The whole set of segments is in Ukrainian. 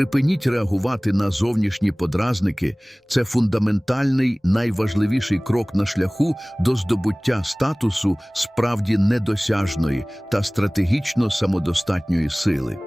Припиніть реагувати на зовнішні подразники це фундаментальний, найважливіший крок на шляху до здобуття статусу справді недосяжної та стратегічно самодостатньої сили.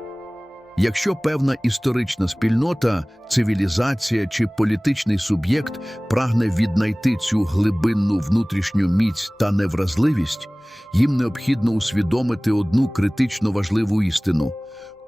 Якщо певна історична спільнота, цивілізація чи політичний суб'єкт прагне віднайти цю глибинну внутрішню міць та невразливість, їм необхідно усвідомити одну критично важливу істину.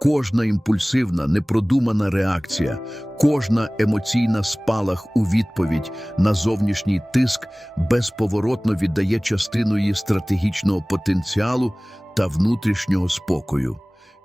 Кожна імпульсивна, непродумана реакція, кожна емоційна спалах у відповідь на зовнішній тиск безповоротно віддає частину її стратегічного потенціалу та внутрішнього спокою.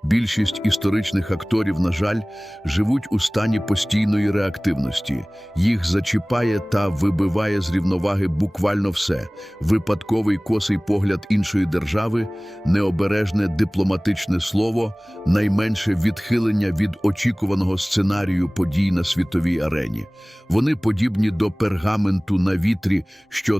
Більшість історичних акторів, на жаль, живуть у стані постійної реактивності. Їх зачіпає та вибиває з рівноваги буквально все: випадковий косий погляд іншої держави, необережне дипломатичне слово, найменше відхилення від очікуваного сценарію подій на світовій арені. Вони подібні до пергаменту на вітрі, що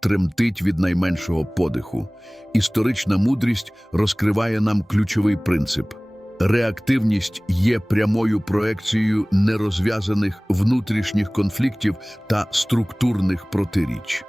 тремтить від найменшого подиху. Історична мудрість розкриває нам ключовий принцип. Реактивність є прямою проекцією нерозв'язаних внутрішніх конфліктів та структурних протиріч.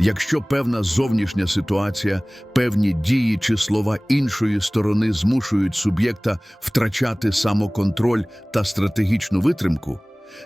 Якщо певна зовнішня ситуація, певні дії чи слова іншої сторони змушують суб'єкта втрачати самоконтроль та стратегічну витримку,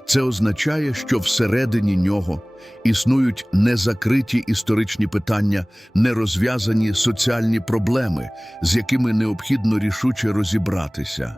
це означає, що всередині нього існують незакриті історичні питання, нерозв'язані соціальні проблеми, з якими необхідно рішуче розібратися.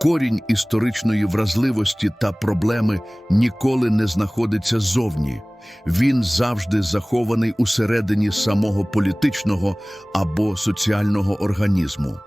Корінь історичної вразливості та проблеми ніколи не знаходиться зовні. Він завжди захований усередині самого політичного або соціального організму.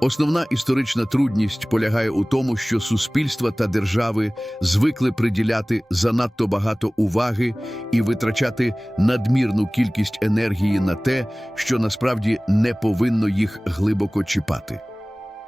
Основна історична трудність полягає у тому, що суспільства та держави звикли приділяти занадто багато уваги і витрачати надмірну кількість енергії на те, що насправді не повинно їх глибоко чіпати.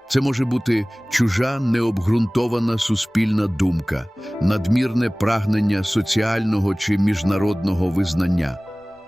Це може бути чужа необґрунтована суспільна думка, надмірне прагнення соціального чи міжнародного визнання,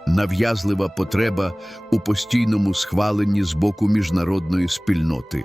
нав'язлива потреба у постійному схваленні з боку міжнародної спільноти.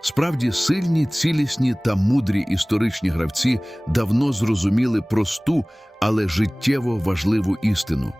Справді сильні, цілісні та мудрі історичні гравці давно зрозуміли просту, але життєво важливу істину.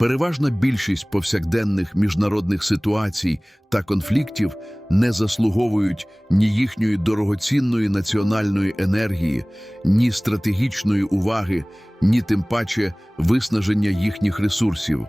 Переважна більшість повсякденних міжнародних ситуацій та конфліктів не заслуговують ні їхньої дорогоцінної національної енергії, ні стратегічної уваги, ні тим паче виснаження їхніх ресурсів.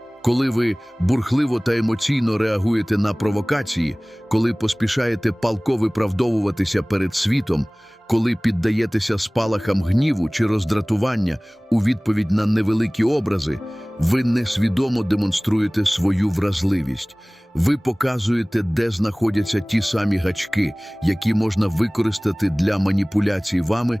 Коли ви бурхливо та емоційно реагуєте на провокації, коли поспішаєте палко виправдовуватися перед світом, коли піддаєтеся спалахам гніву чи роздратування у відповідь на невеликі образи, ви несвідомо демонструєте свою вразливість. Ви показуєте, де знаходяться ті самі гачки, які можна використати для маніпуляцій вами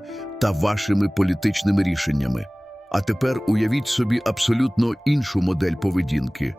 та вашими політичними рішеннями. А тепер уявіть собі абсолютно іншу модель поведінки.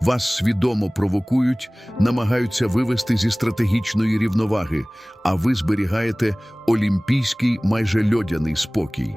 Вас свідомо провокують, намагаються вивести зі стратегічної рівноваги, а ви зберігаєте олімпійський майже льодяний спокій.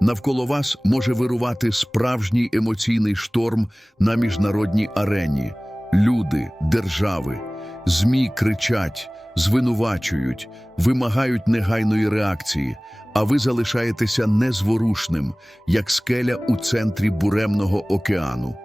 Навколо вас може вирувати справжній емоційний шторм на міжнародній арені. Люди, держави, ЗМІ кричать, звинувачують, вимагають негайної реакції, а ви залишаєтеся незворушним, як скеля у центрі буремного океану.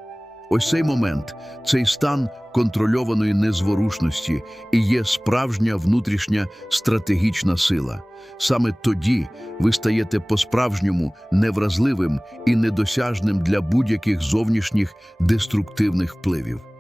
Ось цей момент, цей стан контрольованої незворушності і є справжня внутрішня стратегічна сила. Саме тоді ви стаєте по-справжньому невразливим і недосяжним для будь-яких зовнішніх деструктивних впливів.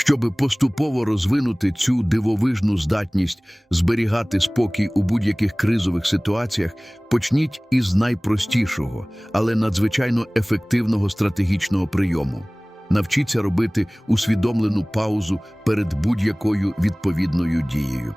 Щоби поступово розвинути цю дивовижну здатність зберігати спокій у будь-яких кризових ситуаціях, почніть із найпростішого, але надзвичайно ефективного стратегічного прийому. Навчіться робити усвідомлену паузу перед будь-якою відповідною дією.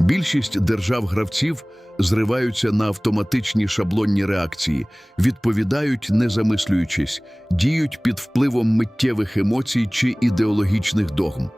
Більшість держав-гравців зриваються на автоматичні шаблонні реакції, відповідають, не замислюючись, діють під впливом миттєвих емоцій чи ідеологічних догм.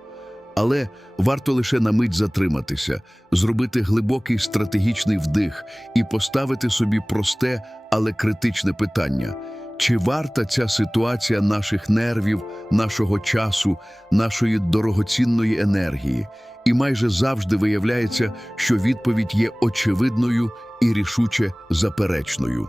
Але варто лише на мить затриматися, зробити глибокий стратегічний вдих і поставити собі просте, але критичне питання: Чи варта ця ситуація наших нервів, нашого часу, нашої дорогоцінної енергії? І майже завжди виявляється, що відповідь є очевидною і рішуче заперечною.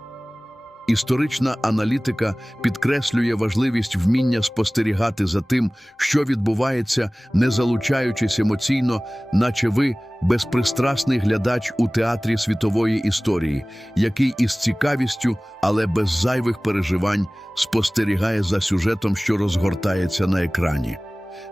Історична аналітика підкреслює важливість вміння спостерігати за тим, що відбувається, не залучаючись емоційно, наче ви безпристрасний глядач у театрі світової історії, який із цікавістю, але без зайвих переживань спостерігає за сюжетом, що розгортається на екрані.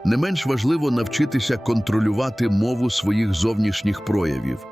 Не менш важливо навчитися контролювати мову своїх зовнішніх проявів.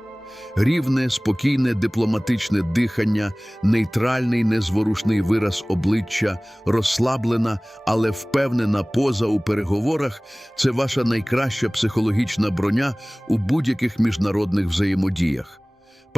Рівне, спокійне дипломатичне дихання, нейтральний незворушний вираз обличчя, розслаблена, але впевнена поза у переговорах це ваша найкраща психологічна броня у будь-яких міжнародних взаємодіях.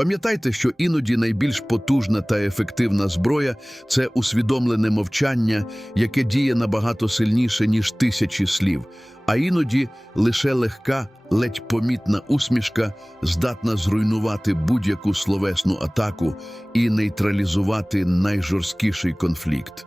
Пам'ятайте, що іноді найбільш потужна та ефективна зброя це усвідомлене мовчання, яке діє набагато сильніше, ніж тисячі слів, а іноді лише легка, ледь помітна усмішка здатна зруйнувати будь-яку словесну атаку і нейтралізувати найжорсткіший конфлікт.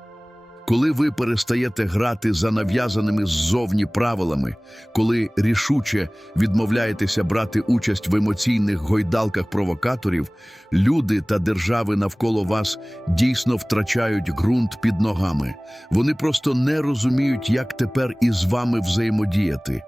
Коли ви перестаєте грати за нав'язаними ззовні правилами, коли рішуче відмовляєтеся брати участь в емоційних гойдалках провокаторів, люди та держави навколо вас дійсно втрачають ґрунт під ногами. Вони просто не розуміють, як тепер із вами взаємодіяти.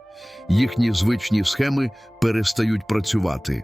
Їхні звичні схеми перестають працювати.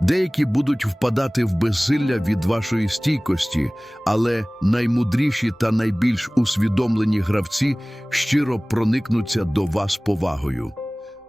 Деякі будуть впадати в безсилля від вашої стійкості, але наймудріші та найбільш усвідомлені гравці щиро проникнуться до вас повагою.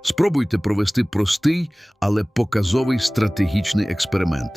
Спробуйте провести простий, але показовий стратегічний експеримент.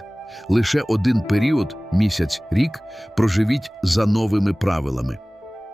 Лише один період, місяць, рік, проживіть за новими правилами.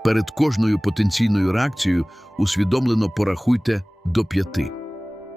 Перед кожною потенційною реакцією усвідомлено порахуйте до п'яти.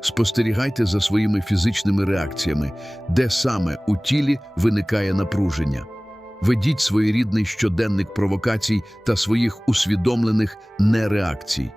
Спостерігайте за своїми фізичними реакціями, де саме у тілі виникає напруження. Ведіть своєрідний щоденник провокацій та своїх усвідомлених нереакцій.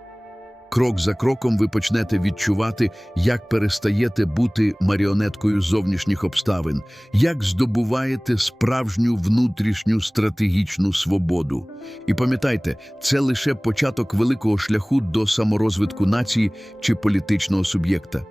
Крок за кроком ви почнете відчувати, як перестаєте бути маріонеткою зовнішніх обставин, як здобуваєте справжню внутрішню стратегічну свободу. І пам'ятайте, це лише початок великого шляху до саморозвитку нації чи політичного суб'єкта.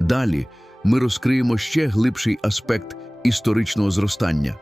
Далі ми розкриємо ще глибший аспект історичного зростання.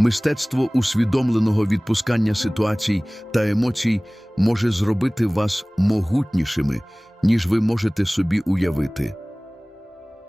Мистецтво усвідомленого відпускання ситуацій та емоцій може зробити вас могутнішими, ніж ви можете собі уявити.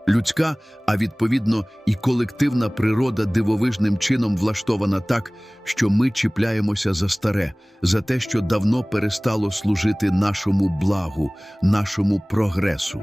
Людська, а відповідно і колективна природа дивовижним чином влаштована так, що ми чіпляємося за старе, за те, що давно перестало служити нашому благу, нашому прогресу.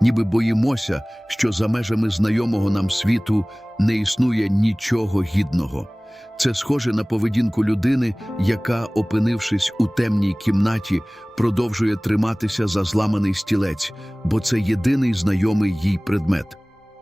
Ніби боїмося, що за межами знайомого нам світу не існує нічого гідного. Це схоже на поведінку людини, яка, опинившись у темній кімнаті, продовжує триматися за зламаний стілець, бо це єдиний знайомий їй предмет.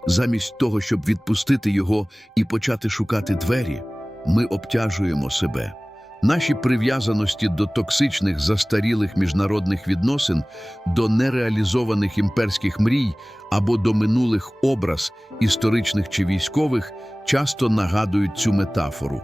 Замість того, щоб відпустити його і почати шукати двері, ми обтяжуємо себе. Наші прив'язаності до токсичних застарілих міжнародних відносин, до нереалізованих імперських мрій або до минулих образ, історичних чи військових, часто нагадують цю метафору.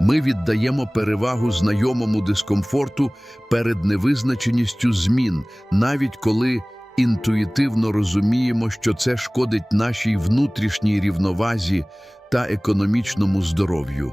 Ми віддаємо перевагу знайомому дискомфорту перед невизначеністю змін, навіть коли інтуїтивно розуміємо, що це шкодить нашій внутрішній рівновазі та економічному здоров'ю.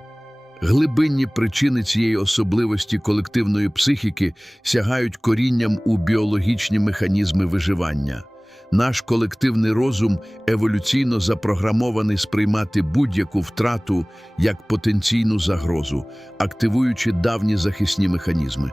Глибинні причини цієї особливості колективної психіки сягають корінням у біологічні механізми виживання. Наш колективний розум еволюційно запрограмований сприймати будь-яку втрату як потенційну загрозу, активуючи давні захисні механізми.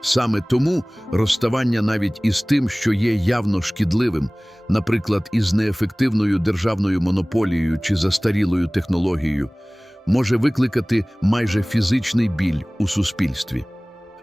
Саме тому розставання навіть із тим, що є явно шкідливим, наприклад, із неефективною державною монополією чи застарілою технологією, може викликати майже фізичний біль у суспільстві.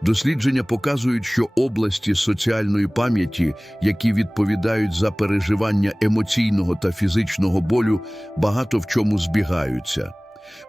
Дослідження показують, що області соціальної пам'яті, які відповідають за переживання емоційного та фізичного болю, багато в чому збігаються.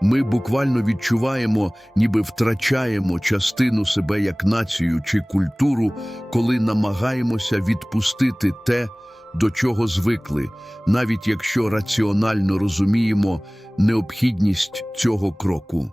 Ми буквально відчуваємо, ніби втрачаємо частину себе як націю чи культуру, коли намагаємося відпустити те, до чого звикли, навіть якщо раціонально розуміємо необхідність цього кроку.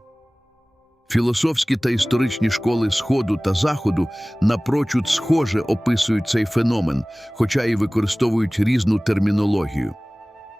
Філософські та історичні школи Сходу та Заходу напрочуд схоже описують цей феномен, хоча і використовують різну термінологію.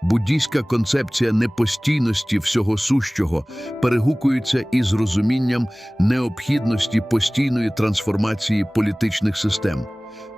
Буддійська концепція непостійності всього сущого перегукується із розумінням необхідності постійної трансформації політичних систем.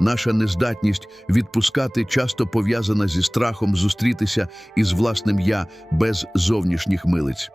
Наша нездатність відпускати часто пов'язана зі страхом зустрітися із власним я без зовнішніх милиць.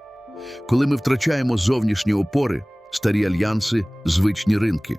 Коли ми втрачаємо зовнішні опори, старі альянси, звичні ринки,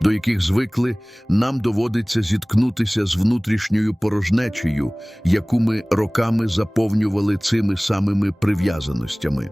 до яких звикли, нам доводиться зіткнутися з внутрішньою порожнечею, яку ми роками заповнювали цими самими прив'язаностями.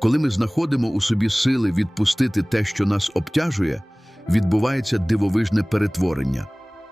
Коли ми знаходимо у собі сили відпустити те, що нас обтяжує, відбувається дивовижне перетворення.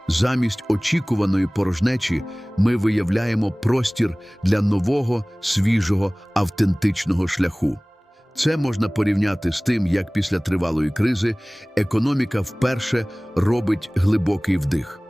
Замість очікуваної порожнечі ми виявляємо простір для нового, свіжого, автентичного шляху. Це можна порівняти з тим, як після тривалої кризи економіка вперше робить глибокий вдих.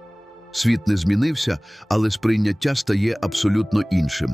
Світ не змінився, але сприйняття стає абсолютно іншим.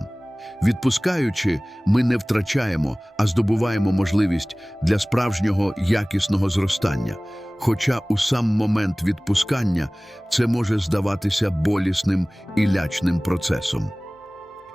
Відпускаючи, ми не втрачаємо, а здобуваємо можливість для справжнього якісного зростання. Хоча у сам момент відпускання це може здаватися болісним і лячним процесом.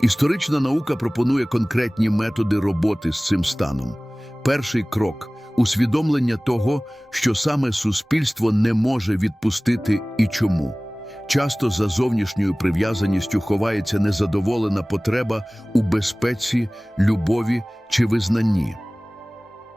Історична наука пропонує конкретні методи роботи з цим станом. Перший крок усвідомлення того, що саме суспільство не може відпустити і чому. Часто за зовнішньою прив'язаністю ховається незадоволена потреба у безпеці, любові чи визнанні.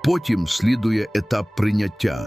Потім слідує етап прийняття.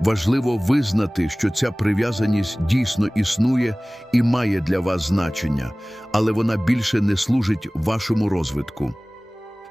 Важливо визнати, що ця прив'язаність дійсно існує і має для вас значення, але вона більше не служить вашому розвитку.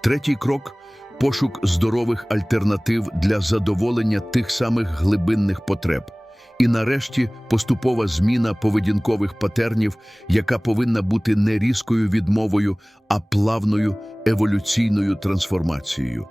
Третій крок пошук здорових альтернатив для задоволення тих самих глибинних потреб. І нарешті поступова зміна поведінкових патернів, яка повинна бути не різкою відмовою, а плавною еволюційною трансформацією.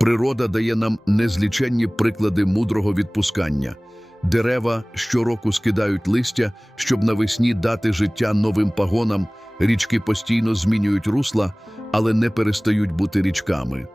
Природа дає нам незліченні приклади мудрого відпускання. Дерева щороку скидають листя, щоб навесні дати життя новим пагонам. Річки постійно змінюють русла, але не перестають бути річками.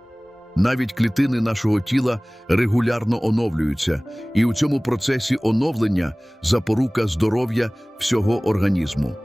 Навіть клітини нашого тіла регулярно оновлюються, і у цьому процесі оновлення запорука здоров'я всього організму.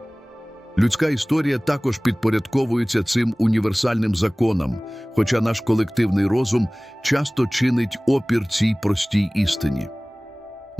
Людська історія також підпорядковується цим універсальним законам, хоча наш колективний розум часто чинить опір цій простій істині.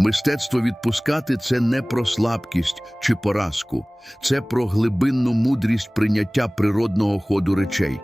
Мистецтво відпускати це не про слабкість чи поразку, це про глибинну мудрість прийняття природного ходу речей,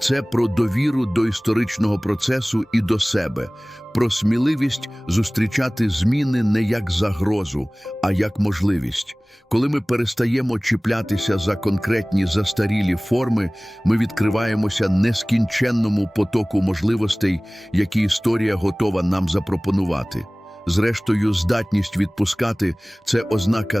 це про довіру до історичного процесу і до себе, про сміливість зустрічати зміни не як загрозу, а як можливість. Коли ми перестаємо чіплятися за конкретні застарілі форми, ми відкриваємося нескінченному потоку можливостей, які історія готова нам запропонувати. Зрештою, здатність відпускати це ознака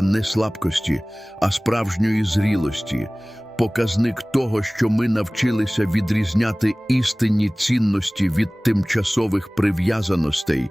не слабкості, а справжньої зрілості, показник того, що ми навчилися відрізняти істинні цінності від тимчасових прив'язаностей,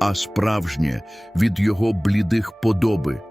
а справжнє від його блідих подоби.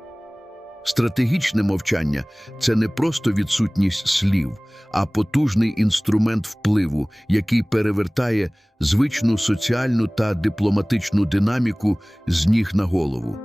Стратегічне мовчання це не просто відсутність слів, а потужний інструмент впливу, який перевертає звичну соціальну та дипломатичну динаміку з ніг на голову.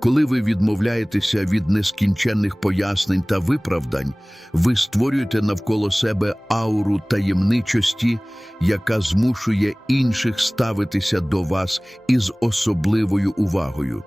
Коли ви відмовляєтеся від нескінченних пояснень та виправдань, ви створюєте навколо себе ауру таємничості, яка змушує інших ставитися до вас із особливою увагою.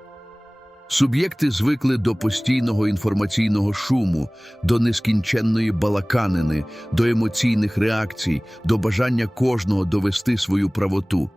Суб'єкти звикли до постійного інформаційного шуму, до нескінченної балаканини, до емоційних реакцій, до бажання кожного довести свою правоту.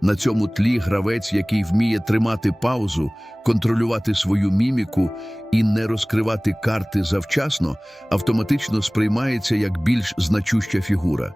На цьому тлі гравець, який вміє тримати паузу, контролювати свою міміку і не розкривати карти завчасно, автоматично сприймається як більш значуща фігура.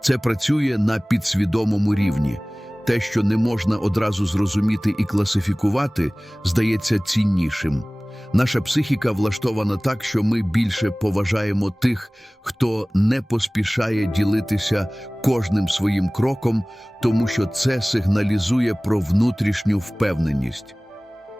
Це працює на підсвідомому рівні. Те, що не можна одразу зрозуміти і класифікувати, здається ціннішим. Наша психіка влаштована так, що ми більше поважаємо тих, хто не поспішає ділитися кожним своїм кроком, тому що це сигналізує про внутрішню впевненість.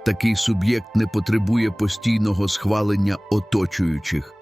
Такий суб'єкт не потребує постійного схвалення оточуючих.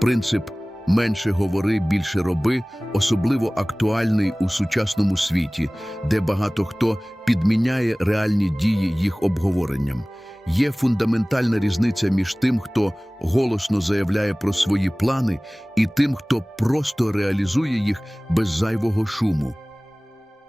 Принцип Менше говори, більше роби, особливо актуальний у сучасному світі, де багато хто підміняє реальні дії їх обговоренням. Є фундаментальна різниця між тим, хто голосно заявляє про свої плани, і тим, хто просто реалізує їх без зайвого шуму.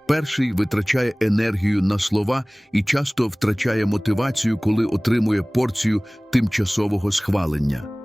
Перший витрачає енергію на слова і часто втрачає мотивацію, коли отримує порцію тимчасового схвалення.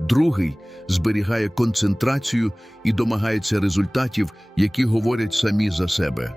Другий зберігає концентрацію і домагається результатів, які говорять самі за себе.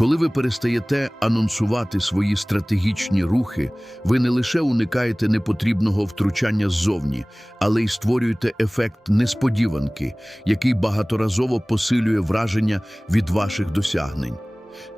Коли ви перестаєте анонсувати свої стратегічні рухи, ви не лише уникаєте непотрібного втручання ззовні, але й створюєте ефект несподіванки, який багаторазово посилює враження від ваших досягнень.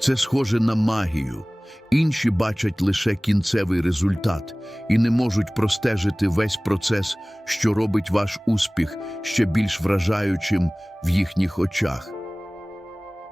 Це схоже на магію. Інші бачать лише кінцевий результат і не можуть простежити весь процес, що робить ваш успіх ще більш вражаючим в їхніх очах.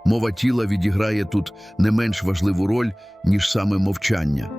Мова тіла відіграє тут не менш важливу роль, ніж саме мовчання.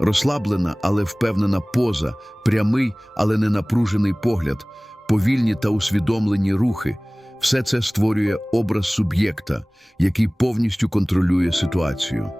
Розслаблена, але впевнена поза, прямий, але не напружений погляд, повільні та усвідомлені рухи все це створює образ суб'єкта, який повністю контролює ситуацію.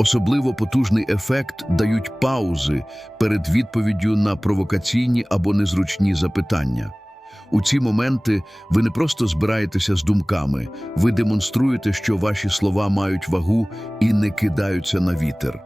Особливо потужний ефект дають паузи перед відповіддю на провокаційні або незручні запитання. У ці моменти ви не просто збираєтеся з думками, ви демонструєте, що ваші слова мають вагу і не кидаються на вітер.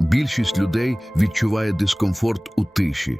Більшість людей відчуває дискомфорт у тиші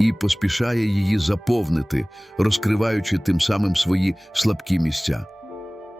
і поспішає її заповнити, розкриваючи тим самим свої слабкі місця.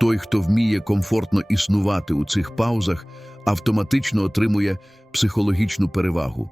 Той, хто вміє комфортно існувати у цих паузах, автоматично отримує психологічну перевагу.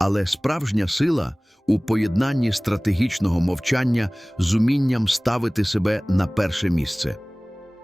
Але справжня сила у поєднанні стратегічного мовчання з умінням ставити себе на перше місце.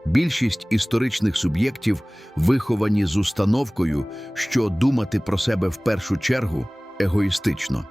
Більшість історичних суб'єктів виховані з установкою, що думати про себе в першу чергу егоїстично.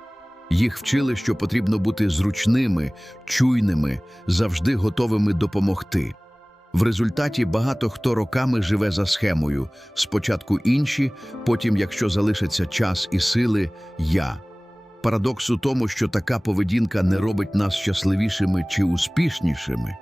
Їх вчили, що потрібно бути зручними, чуйними, завжди готовими допомогти. В результаті багато хто роками живе за схемою: спочатку інші, потім, якщо залишиться час і сили, я. Парадокс у тому, що така поведінка не робить нас щасливішими чи успішнішими,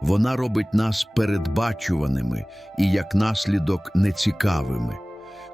вона робить нас передбачуваними і, як наслідок, нецікавими.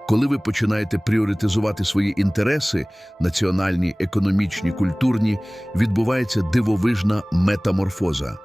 Коли ви починаєте пріоритизувати свої інтереси, національні, економічні, культурні, відбувається дивовижна метаморфоза.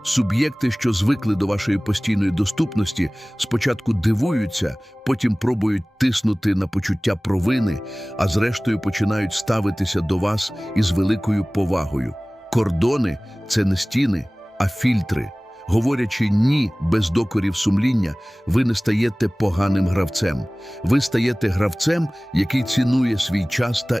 Суб'єкти, що звикли до вашої постійної доступності, спочатку дивуються, потім пробують тиснути на почуття провини, а зрештою починають ставитися до вас із великою повагою. Кордони це не стіни, а фільтри. Говорячи ні без докорів сумління, ви не стаєте поганим гравцем. Ви стаєте гравцем, який цінує свій час та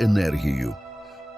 енергію.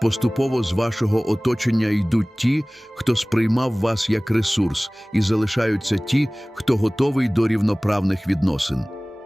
Поступово з вашого оточення йдуть ті, хто сприймав вас як ресурс, і залишаються ті, хто готовий до рівноправних відносин.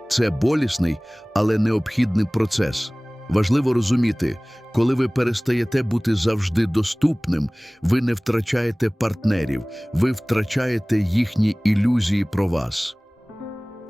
Це болісний, але необхідний процес. Важливо розуміти, коли ви перестаєте бути завжди доступним, ви не втрачаєте партнерів, ви втрачаєте їхні ілюзії про вас.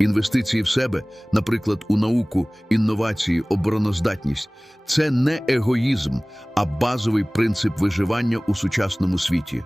Інвестиції в себе, наприклад, у науку, інновації, обороноздатність це не егоїзм, а базовий принцип виживання у сучасному світі.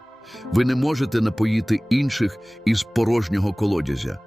Ви не можете напоїти інших із порожнього колодязя.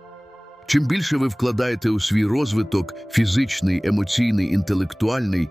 Чим більше ви вкладаєте у свій розвиток фізичний, емоційний, інтелектуальний,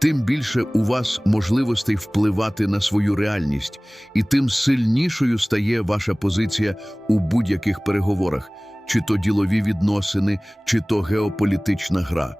тим більше у вас можливостей впливати на свою реальність, і тим сильнішою стає ваша позиція у будь-яких переговорах, чи то ділові відносини, чи то геополітична гра.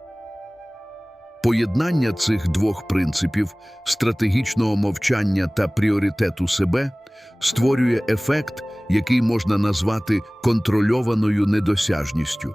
Поєднання цих двох принципів стратегічного мовчання та пріоритету себе створює ефект, який можна назвати контрольованою недосяжністю.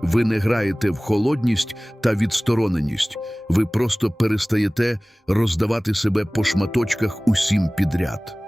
Ви не граєте в холодність та відстороненість, ви просто перестаєте роздавати себе по шматочках усім підряд.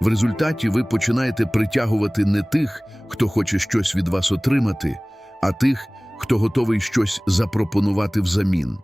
В результаті ви починаєте притягувати не тих, хто хоче щось від вас отримати, а тих, хто готовий щось запропонувати взамін.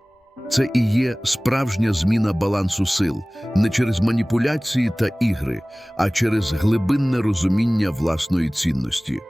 Це і є справжня зміна балансу сил не через маніпуляції та ігри, а через глибинне розуміння власної цінності.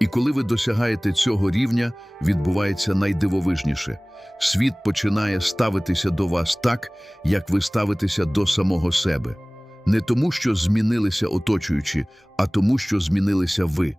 І коли ви досягаєте цього рівня, відбувається найдивовижніше. Світ починає ставитися до вас так, як ви ставитеся до самого себе. Не тому, що змінилися оточуючі, а тому, що змінилися ви.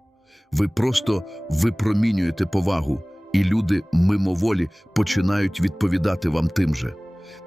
Ви просто випромінюєте повагу, і люди мимоволі починають відповідати вам тим же.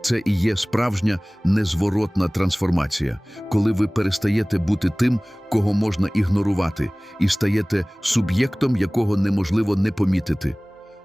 Це і є справжня незворотна трансформація, коли ви перестаєте бути тим, кого можна ігнорувати, і стаєте суб'єктом, якого неможливо не помітити.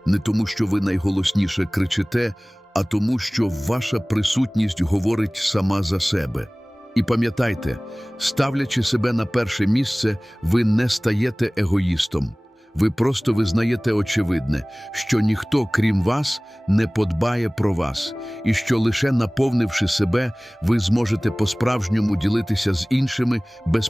Не тому, що ви найголосніше кричите, а тому, що ваша присутність говорить сама за себе. І пам'ятайте, ставлячи себе на перше місце, ви не стаєте егоїстом. Ви просто визнаєте очевидне, що ніхто, крім вас, не подбає про вас, і що лише наповнивши себе, ви зможете по-справжньому ділитися з іншими без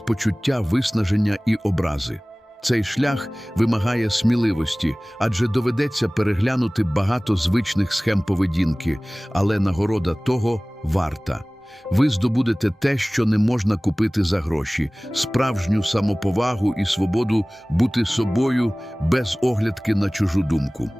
почуття виснаження і образи. Цей шлях вимагає сміливості, адже доведеться переглянути багато звичних схем поведінки, але нагорода того варта. Ви здобудете те, що не можна купити за гроші, справжню самоповагу і свободу бути собою без оглядки на чужу думку.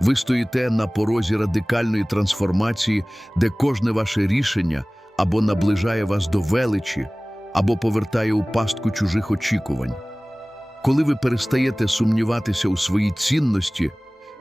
Ви стоїте на порозі радикальної трансформації, де кожне ваше рішення або наближає вас до величі, або повертає у пастку чужих очікувань. Коли ви перестаєте сумніватися у своїй цінності,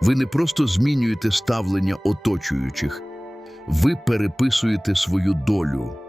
ви не просто змінюєте ставлення оточуючих, ви переписуєте свою долю.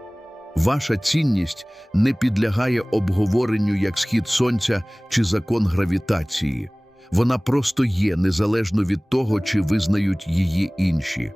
Ваша цінність не підлягає обговоренню як схід сонця чи закон гравітації. Вона просто є незалежно від того, чи визнають її інші.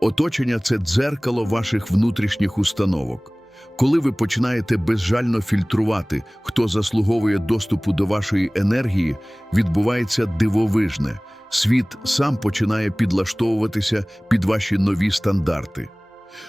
Оточення це дзеркало ваших внутрішніх установок. Коли ви починаєте безжально фільтрувати, хто заслуговує доступу до вашої енергії, відбувається дивовижне. Світ сам починає підлаштовуватися під ваші нові стандарти.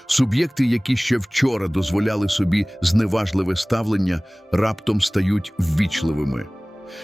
Суб'єкти, які ще вчора дозволяли собі зневажливе ставлення, раптом стають ввічливими.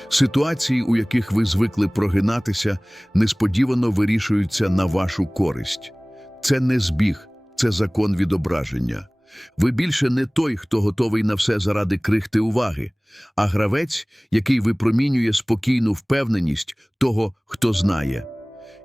Ситуації, у яких ви звикли прогинатися, несподівано вирішуються на вашу користь. Це не збіг, це закон відображення. Ви більше не той, хто готовий на все заради крихти уваги, а гравець, який випромінює спокійну впевненість того, хто знає.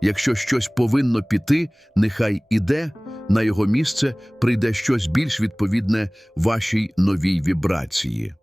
Якщо щось повинно піти, нехай іде, на його місце прийде щось більш відповідне вашій новій вібрації.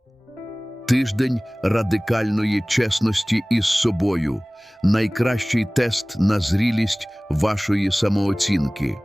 Тиждень радикальної чесності із собою найкращий тест на зрілість вашої самооцінки.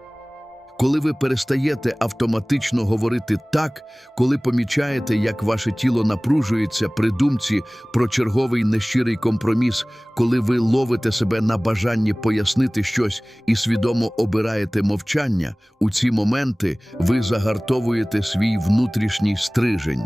Коли ви перестаєте автоматично говорити так, коли помічаєте, як ваше тіло напружується при думці про черговий нещирий компроміс, коли ви ловите себе на бажанні пояснити щось і свідомо обираєте мовчання, у ці моменти ви загартовуєте свій внутрішній стрижень.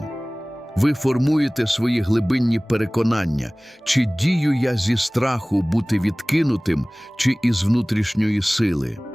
Ви формуєте свої глибинні переконання, чи дію я зі страху бути відкинутим, чи із внутрішньої сили.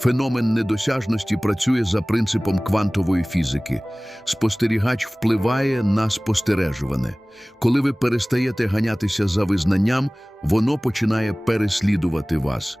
Феномен недосяжності працює за принципом квантової фізики. Спостерігач впливає на спостережуване. Коли ви перестаєте ганятися за визнанням, воно починає переслідувати вас.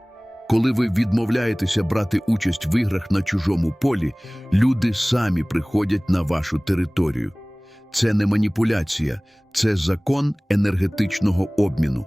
Коли ви відмовляєтеся брати участь в іграх на чужому полі, люди самі приходять на вашу територію. Це не маніпуляція, це закон енергетичного обміну.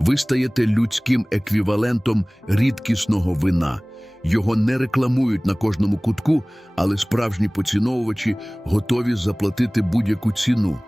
Ви стаєте людським еквівалентом рідкісного вина. Його не рекламують на кожному кутку, але справжні поціновувачі готові заплатити будь-яку ціну.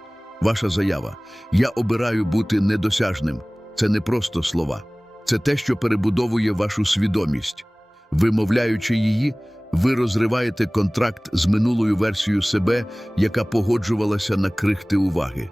Ваша заява Я обираю бути недосяжним. Це не просто слова, це те, що перебудовує вашу свідомість. Вимовляючи її, ви розриваєте контракт з минулою версією себе, яка погоджувалася на крихти уваги.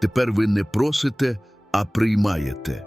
Тепер ви не просите, а приймаєте.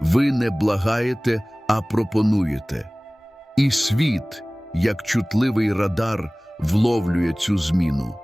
Ви не благаєте, а пропонуєте. І світ, як чутливий радар, вловлює цю зміну.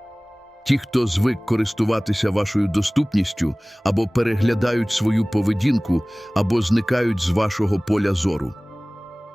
Ті, хто звик користуватися вашою доступністю, або переглядають свою поведінку, або зникають з вашого поля зору.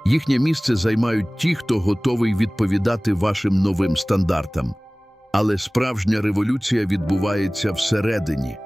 Їхнє місце займають ті, хто готовий відповідати вашим новим стандартам. Але справжня революція відбувається всередині.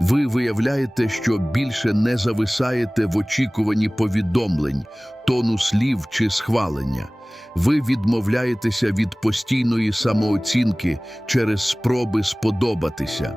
Ви виявляєте, що більше не зависаєте в очікуванні повідомлень, тону слів чи схвалення. Ви відмовляєтеся від постійної самооцінки через спроби сподобатися.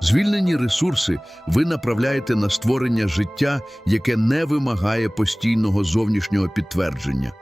Звільнені ресурси ви направляєте на створення життя, яке не вимагає постійного зовнішнього підтвердження.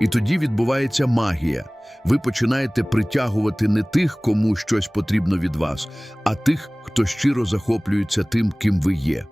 І тоді відбувається магія. Ви починаєте притягувати не тих, кому щось потрібно від вас, а тих, хто щиро захоплюється тим, ким ви є.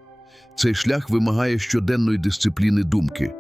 Цей шлях вимагає щоденної дисципліни думки.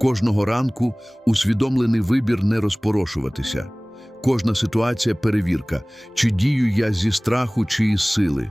Кожного ранку усвідомлений вибір не розпорошуватися. Кожна ситуація перевірка, чи дію я зі страху, чи із сили.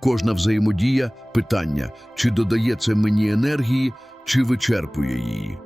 Кожна взаємодія питання, чи додає це мені енергії, чи вичерпує її.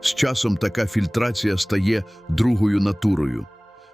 З часом така фільтрація стає другою натурою.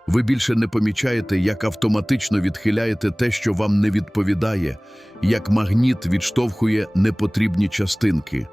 Ви більше не помічаєте, як автоматично відхиляєте те, що вам не відповідає, як магніт відштовхує непотрібні частинки.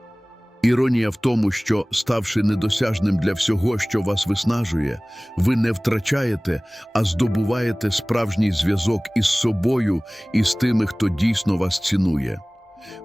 Іронія в тому, що, ставши недосяжним для всього, що вас виснажує, ви не втрачаєте, а здобуваєте справжній зв'язок із собою і з тими, хто дійсно вас цінує.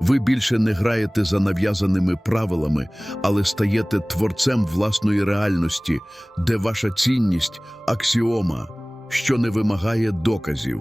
Ви більше не граєте за нав'язаними правилами, але стаєте творцем власної реальності, де ваша цінність аксіома, що не вимагає доказів.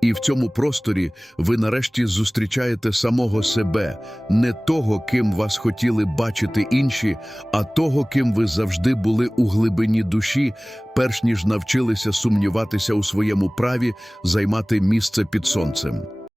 І в цьому просторі ви нарешті зустрічаєте самого себе, не того, ким вас хотіли бачити інші, а того, ким ви завжди були у глибині душі, перш ніж навчилися сумніватися у своєму праві займати місце під сонцем.